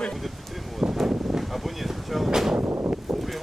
ми будемо підтримувати. Або ні, спочатку. Може,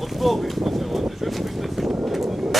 Ото виснажувати, що виснажувати.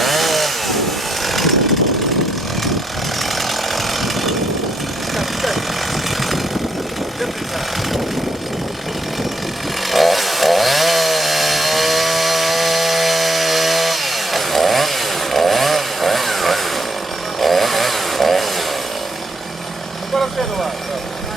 Хорошо, давай.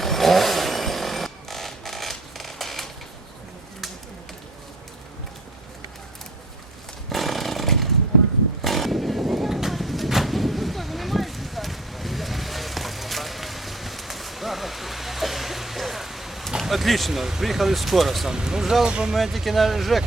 Отлично, приїхали скоро саме. Ну, жалоба мене тільки на ЖЕК.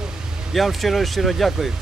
Я вам щиро щиро дякую.